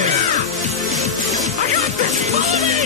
I got this! Follow me!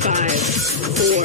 Five, four,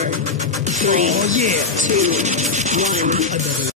three, oh, yeah. two, one.